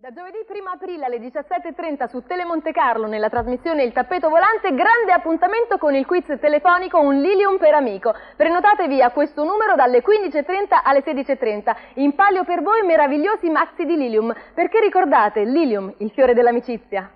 Da giovedì 1 aprile alle 17.30 su Tele Monte Carlo, nella trasmissione Il tappeto volante, grande appuntamento con il quiz telefonico Un Lilium per amico. Prenotatevi a questo numero dalle 15.30 alle 16.30. In palio per voi meravigliosi mazzi di Lilium, perché ricordate, Lilium, il fiore dell'amicizia.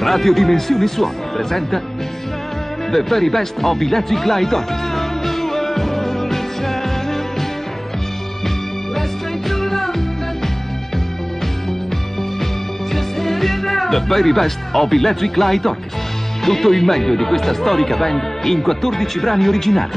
Radio Dimensione Suoni presenta The Very Best of Electric Light Orchestra. The Very Best of Electric Light Orchestra. Tutto il meglio di questa storica band in 14 brani originali.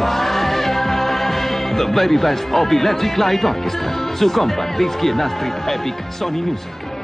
The Very Best of Electric Light Orchestra su Compact, Dischi e Nastri Epic Sony Music.